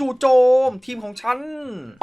จู่โจมทีมของฉัน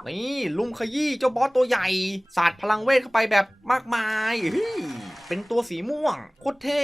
นี่ลุมขยี้เจ้าบอสตัวใหญ่ สาดพลังเวทเข้าไปแบบมากมายเฮ้ยเป็นตัวสีม่วง โคตรเท่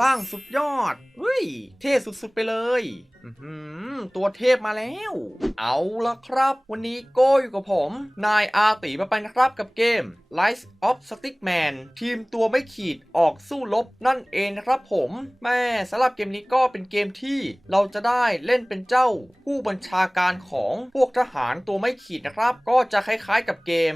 ล่างสุดยอดเฮ้ย เท่สุดๆไปเลย อือหือ ตัวเทพมาแล้ว เอาละครับ วันนี้โก้อยู่กับผม นายอาติมาไปนะครับกับเกม Life of Stickman ทีมตัวไม่ขีดออกสู้รบนั่นเองนะครับผม แม่สำหรับเกมนี้ก็เป็นเกมที่เราจะได้เล่นเป็นเจ้าผู้บัญชาการของพวกทหารตัวไม่ขีดนะครับ ก็จะคล้ายๆกับเกม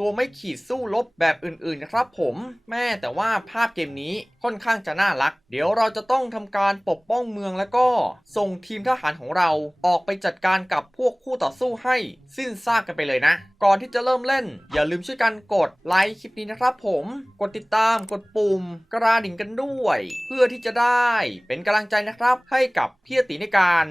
ตัวไม่ขีดสู้รบแบบอื่นๆนะครับผม แม่แต่ว่าภาพเกมนี้ค่อนข้างจะน่ารัก เดี๋ยวเราจะต้องทำการปกป้องเมืองแล้วก็ส่งทีมทหารของเราออกไปจัดการกับพวกคู่ต่อสู้ให้สิ้นซากกันไปเลยนะ ก่อนที่จะเริ่มเล่น อย่าลืมช่วยกันกดไลค์คลิปนี้นะครับผม กดติดตามกดปุ่มกระดิ่งกันด้วย เพื่อที่จะได้เป็นกำลังใจนะครับให้กับพี่ติในการ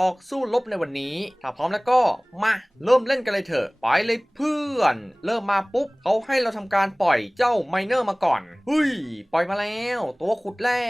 ออกสู้รบในวันนี้ ถ้าพร้อมแล้วก็มาเริ่มเล่นกันเลยเถอะ ไปเลยเพื่อน เริ่มมาปุ๊บเขาให้เราทำการปล่อยเจ้าไมเนอร์มาก่อนเฮ้ยปล่อยมาแล้ว ตัวขุดแร่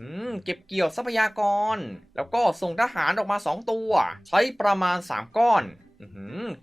อืมเก็บเกี่ยวทรัพยากร แล้วก็ส่งทหารออกมา 2 ตัว ใช้ประมาณ 3 ก้อน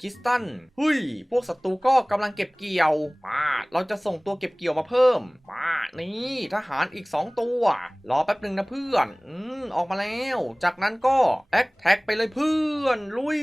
คิสตันเฮ้ยพวกศัตรูก็กำลังเก็บเกี่ยวมาเราจะส่งตัวเก็บเกี่ยวมาเพิ่มมานี่ทหารอีก 2 ตัว รอแป๊บหนึ่งนะเพื่อนอืมออกมาแล้ว จากนั้นก็แอคแท็กไปเลยเพื่อน ลุย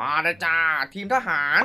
มานะจ้าทีมทหาร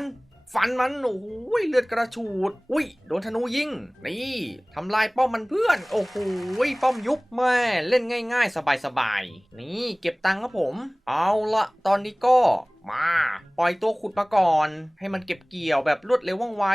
ฟันมันโอ้โหเลือดกระฉูด อุ้ยโดนธนูยิง นี่ทำลายป้อมมันเพื่อน โอ้โหป้อมยุบแม่เล่นง่าย ๆ สบายๆนี่เก็บตังค์ครับผม เอาละตอนนี้ก็มาปล่อยตัวขุดมาก่อน ให้มันเก็บเกี่ยวแบบรวดเร็วว่องไว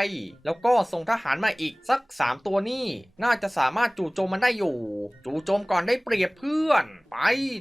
แล้วก็ส่งทหารมาอีกสัก 3 ตัวนี่ น่าจะสามารถจู่โจมมันได้อยู่ จู่โจมก่อนได้เปรียบเพื่อน ไป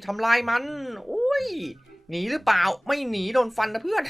ทำลายมัน อุ้ยหนีหรือเปล่าไม่หนีโดนฟันนะเพื่อน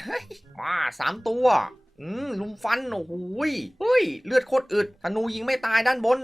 มาสามตัว อืมลุมฟันโอ้โหยเฮ้ยเลือดโคตรอึดธนูยิงไม่ตายด้านบน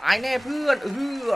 ตายแน่เพื่อนเออ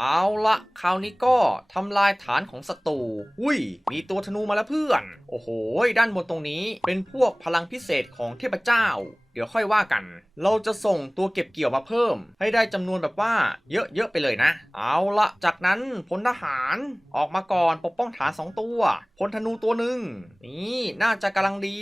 เอาละคราวนี้ก็ทำลายฐานของศัตรู อุ้ย มีตัวธนูมาแล้วเพื่อน โอ้โหยด้านบนตรงนี้เป็นพวกพลังพิเศษของเทพเจ้าเดี๋ยวค่อยว่ากัน เราจะส่งตัวเก็บเกี่ยวมาเพิ่ม ให้ได้จำนวนแบบว่าเยอะๆไปเลยนะ เอาละจากนั้นพลทหารออกมาก่อนปกป้องฐาน 2 ตัวพลธนูตัวหนึ่งนี่น่าจะกำลังดี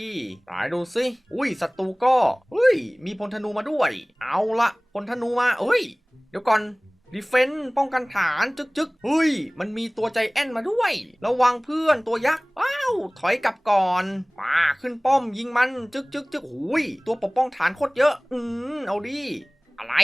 ตายดูสิอุ้ยศัตรูก็อุ้ย มีพลธนูมาด้วย เอาละพลธนูมาเอ้ย เดี๋ยวก่อน ดีเฟนป้องกันฐานจึกจึกเฮ้ย มันมีตัวใจแอนมาด้วย ระวังเพื่อนตัวยักษ์อ้าว ถอยกลับก่อนมาขึ้นป้อมยิงมัน จึกจึกจึกหุยตัวปกป้องฐานโคตรเยอะ อืมเอาดิ อะไร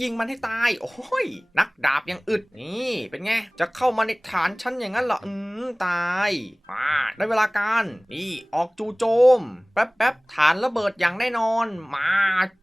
ยิงมันให้ตาย โอ้ย นักดาบยังอึดนี่ เป็นไง จะเข้ามาในฐานฉันอย่างนั้นเหรออืมตายมาได้เวลาการนี่ออกจูโจม แป๊บแป๊บฐานระเบิดอย่างแน่นอน มา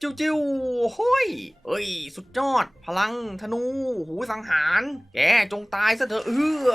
จิ้วจิ้วโห้ยเอ้ย สุดยอด พลังธนู หูสังหาร แกจงตายซะเถอะเออ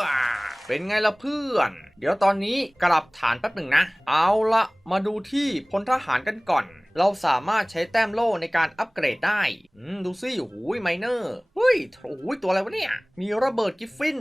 เป็นไงล่ะเพื่อน เดี๋ยวตอนนี้กลับฐานแป๊บหนึ่งนะ เอาละมาดูที่พลทหารกันก่อน เราสามารถใช้แต้มโล่ในการอัปเกรดได้ อืม ดูสิโอ้โหไมเนอร์เฮ้ยโอ้ยตัวอะไรวะเนี่ย มีระเบิดกิฟฟิน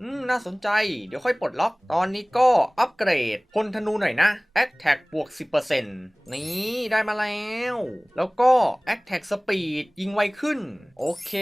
อืม น่าสนใจ เดี๋ยวค่อยปลดล็อก ตอนนี้ก็อัปเกรดพลธนูหน่อยนะ Attack บวก 10%นี่ได้มาแล้ว แล้วก็ Attack Speed ยิงไวขึ้น โอเค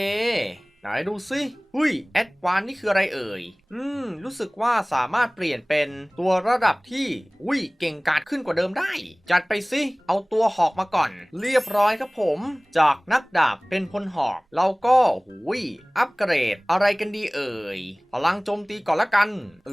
ไหนดูสิหุยแอดวานนี่คืออะไรเอ่ย อืม รู้สึกว่าสามารถเปลี่ยนเป็นตัวระดับที่อุ้ยเก่งกาจขึ้นกว่าเดิมได้ จัดไปสิ เอาตัวหอกมาก่อน เรียบร้อยครับผม จากนักดาบเป็นพลหอก เราก็หุยอัปเกรดอะไรกันดีเอ่ย พลังโจมตีก่อนละกันเอ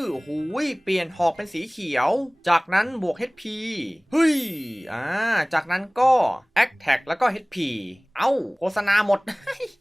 อหุยเปลี่ยนหอกเป็นสีเขียว จากนั้นบวก HP เฮ้ย อ่า จากนั้นก็ Attack แล้วก็ HP เอ้าโฆษณาหมด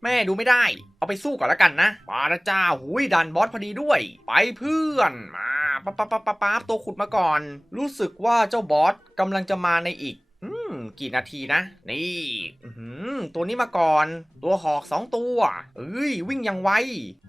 แม่ดูไม่ได้ เอาไปสู้ก่อนละกันนะมาละจ้าหุยดันบอสพอดีด้วย ไปเพื่อนมาปั๊บปั๊บปั๊บปั๊บปั๊บตัวขุดมาก่อน รู้สึกว่าเจ้าบอสกำลังจะมาในอีกอืมกี่นาทีนะ นี่อือหือตัวนี้มาก่อน ตัวหอกสองตัวเอ้ย วิ่งอย่างไว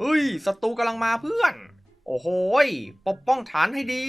เอ้ยศัตรูกำลังมาเพื่อน โอ้โหยปกป้องฐานให้ดี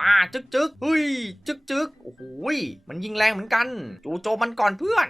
มาจึกจึกเฮ้ย จึกจึกโอ้โหยมันยิงแรงเหมือนกัน จูโจมมันก่อนเพื่อน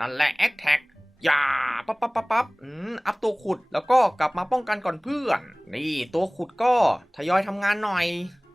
นั่นแหละแอคแท็กอย่าปั๊บปั๊บปั๊บปั๊บอืมอัพตัวขุดแล้วก็กลับมาป้องกันก่อนเพื่อน นี่ตัวขุดก็ทยอยทำงานหน่อย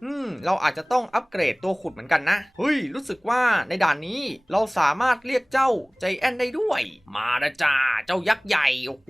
อืมเราอาจจะต้องอัปเกรดตัวขุดเหมือนกันนะ เฮ้ย รู้สึกว่าในด่านนี้เราสามารถเรียกเจ้าใจแอนได้ด้วย มานะจ้า เจ้ายักษ์ใหญ่ โอ้โห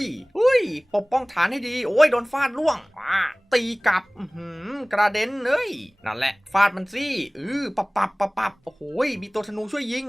ยยอุ้ย ปกป้องฐานให้ดี โอ้ย โดนฟาดล่วงอ่าตีกลับอื้อหือกระเด็นเอ้ยนั่นแหละ ฟาดมันสิเออปับปับปับปับโอ้โหยมีตัวธนูช่วยยิง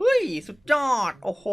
เฮ้ย สุดยอด โอ้โห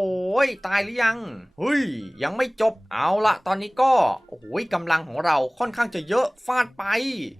ยตายหรือยัง เฮ้ย ยังไม่จบ เอาละ ตอนนี้ก็ โอ้โหยกำลังของเราค่อนข้างจะเยอะ ฟาดไป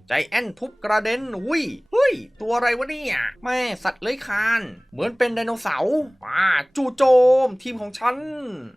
ใจแอนทุบกระเด็น อุ้ย เฮ้ย ตัวอะไรวะเนี่ย แม่สัตว์เลื้อยคลาน เหมือนเป็นไดโนเสาร์มาจู่โจม ทีมของฉัน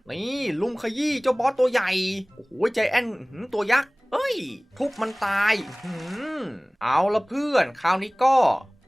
นี่ลุมขยี้เจ้าบอสตัวใหญ่ โอ้โห ใจแอนหือตัวยักษ์เฮ้ย ทุบมันตายหือเอาละเพื่อน คราวนี้ก็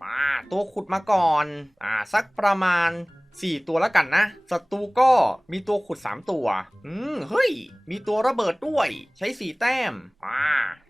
มาตัวขุดมาก่อน อ่า สักประมาณ 4 ตัวแล้วกันนะ ศัตรูก็มีตัวขุด 3 ตัว อืม เฮ้ย มีตัวระเบิดด้วย ใช้ 4 แต้มมา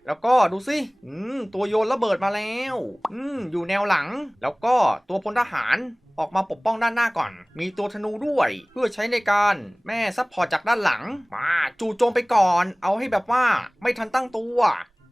แล้วก็ดูสิ อืม ตัวโยนระเบิดมาแล้ว อืม อยู่แนวหลัง แล้วก็ตัวพลทหารออกมาปกป้องด้านหน้าก่อน มีตัวธนูด้วย เพื่อใช้ในการแม่ซัพพอร์ตจากด้านหลัง มาจู่โจมไปก่อน เอาให้แบบว่าไม่ทันตั้งตัว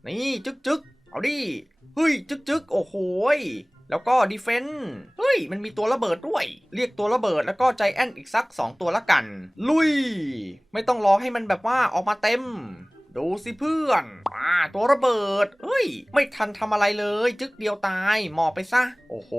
นี่จึ๊กจึ๊กเอาดิ เฮ้ย จึ๊กจึ๊กโอ้โหย แล้วก็ดีเฟนต์เฮ้ย มันมีตัวระเบิดด้วย เรียกตัวระเบิดแล้วก็ใจแอนอีกสัก 2 ตัวละกัน ลุย ไม่ต้องรอให้มันแบบว่าออกมาเต็ม ดูสิเพื่อนอ่าตัวระเบิด เฮ้ย ไม่ทันทำอะไรเลย จึ๊กเดียวตาย หมอบไปซะ โอ้โห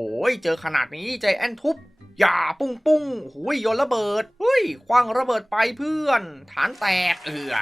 เจอขนาดนี้ใจแอนทุบ อย่าปุ้งปุ้งหุยโยนระเบิดเฮ้ยคว้างระเบิดไปเพื่อน ฐานแตกเอือ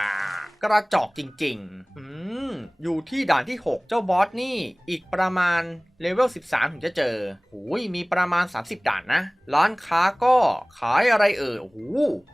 กระจอกจริงๆอืมอยู่ที่ด่านที่ 6 เจ้าบอสนี่ อีกประมาณเลเวล 13 ถึงจะเจอหุยมีประมาณ 30 ด่านนะ ร้านค้าก็ขายอะไรเอ่ยโอ้โห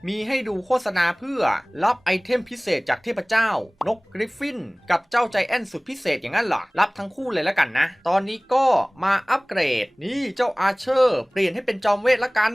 มีให้ดูโฆษณาเพื่อรับไอเทมพิเศษจากเทพเจ้า นกกริฟฟิน กับเจ้าใจแอนสุดพิเศษอย่างนั้นเหรอ รับทั้งคู่เลยแล้วกันนะ ตอนนี้ก็มาอัปเกรด นี่เจ้าอาเชอร์ เปลี่ยนให้เป็นจอมเวทละกัน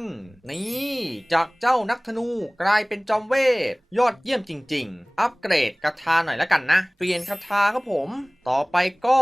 นี่จากเจ้านักธนูกลายเป็นจอมเวท ยอดเยี่ยมจริง ๆ อัปเกรดคาถาหน่อยละกันนะ เปลี่ยนคาถาครับผม ต่อไปก็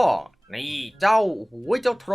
นี่เจ้าหูยเจ้าโทร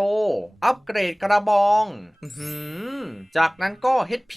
อัปเกรดกระบองอื้อหือจากนั้นก็ HP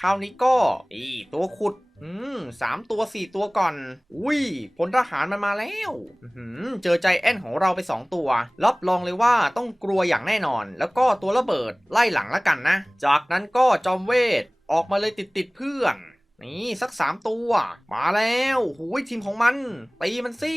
คราวนี้ก็นี่ตัวขุด อืมสามตัวสี่ตัวก่อน อุ้ยพลทหารมันมาแล้วอื้อหือเจอใจแอนของเราไปสองตัว รับรองเลยว่าต้องกลัวอย่างแน่นอน แล้วก็ตัวระเบิดไล่หลังละกันนะ จากนั้นก็จอมเวทออกมาเลยติดติดเพื่อนนี่สักสามตัว มาแล้วหูยทีมของมันตีมันสิ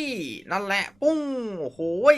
นั่นแหละ ปุ้งโอ้โหย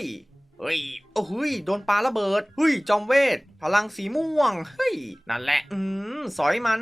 เฮ้ย โอ้โหยโดนปลาระเบิดเฮ้ย จอมเวท พลังสีม่วง เฮ้ย นั่นแหละ อืม สอยมัน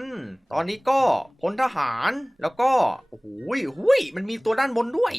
ตอนนี้ก็พลทหาร แล้วก็ โอ้โหยโอ้ยมันมีตัวด้านบนด้วย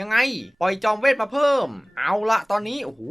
ยังไง ปล่อยจอมเวทมาเพิ่ม เอาละตอนนี้ โอ้โห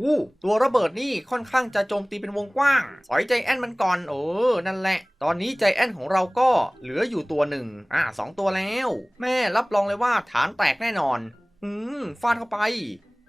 ตัวระเบิดนี่ค่อนข้างจะโจมตีเป็นวงกว้าง สอยใจแอนมันก่อน เออ นั่นแหละ ตอนนี้ใจแอนของเราก็เหลืออยู่ตัวหนึ่ง อ่าสองตัวแล้ว แม่รับรองเลยว่าฐานแตกแน่นอน อืม ฟาดเข้าไป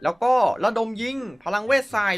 แล้วก็ระดมยิงพลังเวทใส่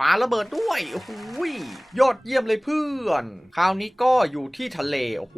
ปาระเบิดด้วยโอ้โหยยอดเยี่ยมเลยเพื่อน คราวนี้ก็อยู่ที่ทะเลโอ้โห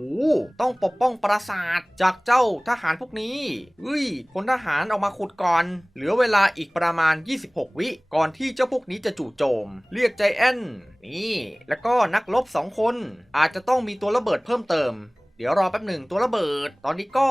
ต้องปกป้องปราสาทจากเจ้าทหารพวกนี้อุ้ยพลทหารออกมาขุดก่อน เหลือเวลาอีกประมาณ 26 วิก่อนที่เจ้าพวกนี้จะจู่โจม เรียกใจแอนนี่ แล้วก็นักรบสองคน อาจจะต้องมีตัวระเบิดเพิ่มเติม เดี๋ยวรอแป๊บหนึ่งตัวระเบิด ตอนนี้ก็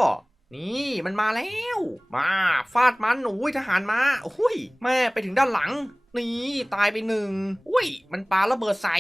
นี่มันมาแล้ว มาฟาดมันอุ้ยทหารมาอ้ยแม่ไปถึงด้านหลัง นี่ตายไปหนึ่งอุ้ย มันปาระเบิดใส่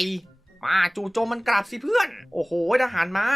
มาจู่โจมมันกลับสิเพื่อน โอ้โหทหารมา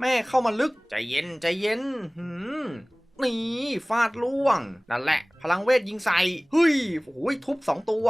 แม่เข้ามาลึกใจเย็นใจเย็นหืมนี่ฟาดล่วง นั่นแหละ พลังเวทยิงใส่เฮ้ยโอ้ยทุบสองตัว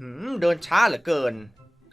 หือเดินช้าเหลือเกิน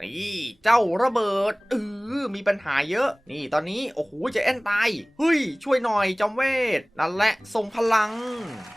นี่เจ้าระเบิดเออมีปัญหาเยอะ นี่ตอนนี้โอ้โหจะแอนตายเฮ้ยช่วยหน่อยจอมเวทนั่นแหละส่งพลัง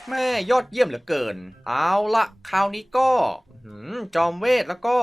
แม่ยอดเยี่ยมเหลือเกิน เอาละคราวนี้ก็หือจอมเวทแล้วก็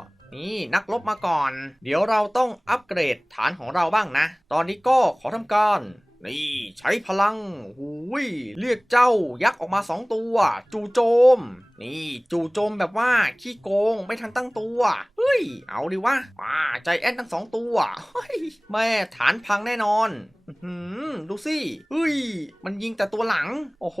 นี่นักลบมาก่อน เดี๋ยวเราต้องอัปเกรดฐานของเราบ้างนะ ตอนนี้ก็ขอทำการนี่ใช้พลัง หูย เรียกเจ้ายักษ์ออกมาสองตัว จู่โจมนี่จู่โจมแบบว่าขี้โกงไม่ทันตั้งตัว เฮ้ย เอาดิวะมาใจแอนทั้งสองตัวเฮ้ยแม่ฐานพังแน่นอนอื้อหือดูสิเฮ้ย มันยิงแต่ตัวหลัง โอ้โห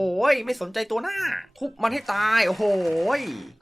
ไม่สนใจตัวหน้า ทุบมันให้ตาย โอ้โห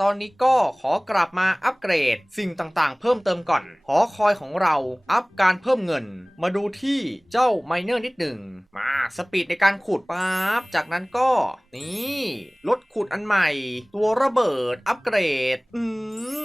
ตอนนี้ก็ขอกลับมาอัปเกรดสิ่งต่างๆ เพิ่มเติมก่อน หอคอยของเราอัพการเพิ่มเงิน มาดูที่เจ้าไมเนอร์นิดหนึ่ง มา สปีดในการขุดปั๊บ จากนั้นก็นี่รถขุดอันใหม่ ตัวระเบิดอัปเกรด อื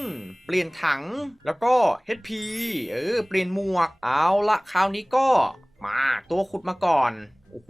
ม เปลี่ยนถังแล้วก็ HP เออ เปลี่ยนหมวก เอาละคราวนี้ก็มาตัวขุดมาก่อน โอ้โห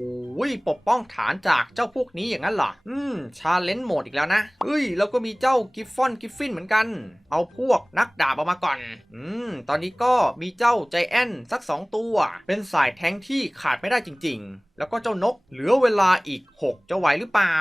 ปกป้องฐานจากเจ้าพวกนี้อย่างนั้นเหรอ อืม ชาเลนจ์โหมดอีกแล้วนะเอ้ย แล้วก็มีเจ้ากิฟฟอนกิฟฟินเหมือนกัน เอาพวกนักดาบออกมาก่อน อืม ตอนนี้ก็มีเจ้าใจแอนสัก 2 ตัว เป็นสายแทงที่ขาดไม่ได้จริง ๆ แล้วก็เจ้านกเหลือเวลาอีก 6 จะไหวหรือเปล่า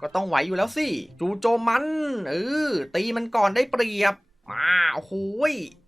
ก็ต้องไหวอยู่แล้วสิ จูโจมันเออตีมันก่อนได้เปรียบมาโอ้โห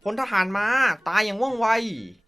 พลทหารมา ตายอย่างว่องไว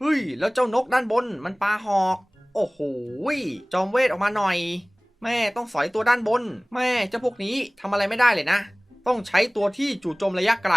เฮ้ย แล้วเจ้านกด้านบนมันปลาหอก โอ้โหจอมเวทออกมาหน่อย แม่ต้องสอยตัวด้านบน แม่เจ้าพวกนี้ทำอะไรไม่ได้เลยนะ ต้องใช้ตัวที่จู่โจมระยะไกล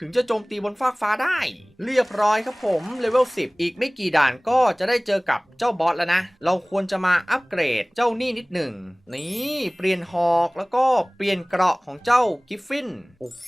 ถึงจะโจมตีบนฟากฟ้าได้ เรียบร้อยครับผมเลเวล10 อีกไม่กี่ด่านก็จะได้เจอกับเจ้าบอสแล้วนะ เราควรจะมาอัปเกรดเจ้านี่นิดหนึ่ง นี่เปลี่ยนหอกแล้วก็เปลี่ยนเกราะของเจ้ากิฟฟิน โอ้โห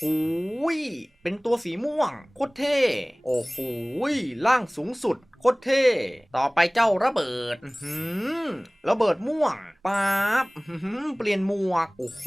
เป็นตัวสีม่วงโคตรเท่ โอ้โหล่างสูงสุดโคตรเท่ ต่อไปเจ้าระเบิดหือระเบิดม่วงป๊าบหือเปลี่ยนหมวก โอ้โห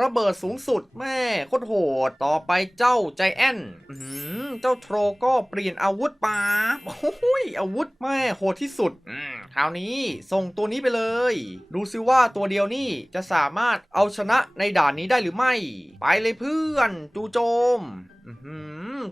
ระเบิดสูงสุดแม่โคตรโหด ต่อไปเจ้าใจแอนหือเจ้าโทรก็เปลี่ยนอาวุธป๊าบโอ้ยอาวุธแม่โหดที่สุดอืมคราวนี้ส่งตัวนี้ไปเลย ดูซิว่าตัวเดียวนี่จะสามารถเอาชนะในด่านนี้ได้หรือไม่ ไปเลยเพื่อนจูโจม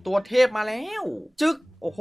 ตัวเทพมาแล้ว จึก โอ้โห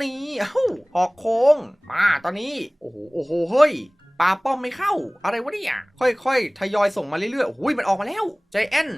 นี่เอ้าหอกโค้งมาตอนนี้ โอ้โหโอ้โหเฮ้ยปาป้อมไม่เข้า อะไรวะเนี่ยค่อยๆทยอยส่งมาเรื่อยๆโอ้ยมันออกมาแล้วใจแอน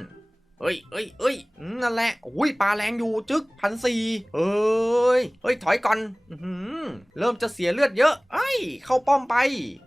เฮ้ยเฮ้ยเฮ้ยนั่นแหละอุ้ยปลาแรงอยู่จึ๊กพันสี่เอ้ยเฮ้ยถอยก่อนอื้อหือเริ่มจะเสียเลือดเยอะไอ้เข้าป้อมไป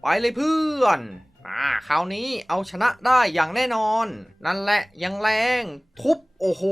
ไปเลยเพื่อนอ่าคราวนี้เอาชนะได้อย่างแน่นอน นั่นแหละยังแรง ทุบโอ้โห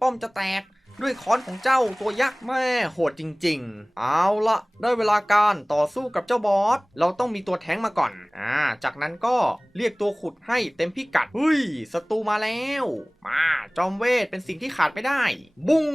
ป้อมจะแตก ด้วยค้อนของเจ้าตัวยักษ์แม่โหดจริง ๆ เอาละได้เวลาการต่อสู้กับเจ้าบอส เราต้องมีตัวแท้งมาก่อน อ่า จากนั้นก็เรียกตัวขุดให้เต็มพิกัดเฮ้ยศัตรูมาแล้ว มาจอมเวทเป็นสิ่งที่ขาดไม่ได้ บุ้ง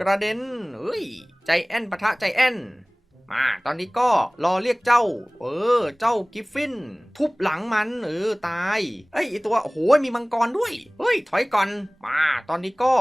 กระเด็นเฮ้ย ใจแอนปะทะใจแอนมาตอนนี้ก็รอเรียกเจ้า เออ เจ้ากิฟฟิน ทุบหลังมันเออตาย เอ้ยไอตัวโอ้โหมีมังกรด้วย เฮ้ย ถอยก่อน มาตอนนี้ก็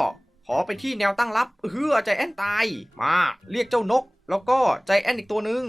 ขอไปที่แนวตั้งรับเฮือใจแอนตายมาเรียกเจ้านก แล้วก็ใจแอนอีกตัวหนึ่ง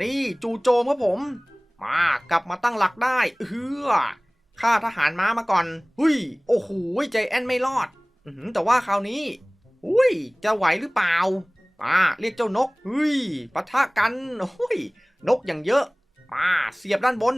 นี่จูโจมครับผม มากลับมาตั้งหลักได้เฮือฆ่าทหารม้ามาก่อนหุยโอ้โหใจแอนไม่รอดอแต่ว่าคราวนี้อุ้ยจะไหวหรือเปล่ามาเรียกเจ้านกเฮ้ยปะทะกันโอ้ยนกอย่างเยอะ มาเสียบด้านบน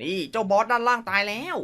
นี่เจ้าบอสด้านล่างตายแล้ว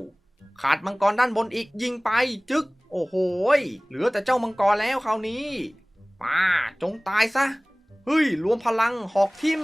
ขาดมังกรด้านบนอีกยิงไปจึก อ้โหเหลือแต่เจ้ามังกรแล้วคราวนี้ป้าจงตายซะเฮ้ย รวมพลังหอกทิม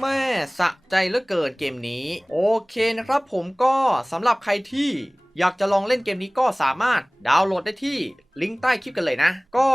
แม่สะใจเหลือเกินเกมนี้ โอเคนะครับผมก็สำหรับใครที่ อยากจะลองเล่นเกมนี้ก็สามารถดาวน์โหลดได้ที่ลิงก์ใต้คลิปกันเลยนะ ก็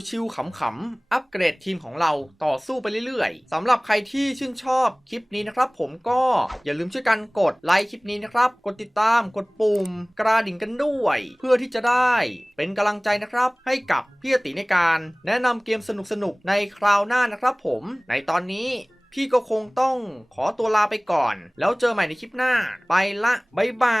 ชิวๆขำๆ อัปเกรดทีมของเราต่อสู้ไปเรื่อยๆสำหรับใครที่ชื่นชอบคลิปนี้นะครับ ผมก็อย่าลืมช่วยกันกดไลค์คลิปนี้นะครับ กดติดตามกดปุ่ม กระดิ่งกันด้วย เพื่อที่จะได้เป็นกำลังใจนะครับ ให้กับพี่ติในการแนะนำเกมสนุกๆในคราวหน้านะครับ ผมในตอนนี้พี่ก็คงต้องขอตัวลาไปก่อน แล้วเจอใหม่ในคลิปหน้า ไปละ บ๊ายบา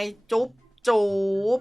ย จุ๊บ จูบ